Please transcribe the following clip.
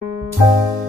う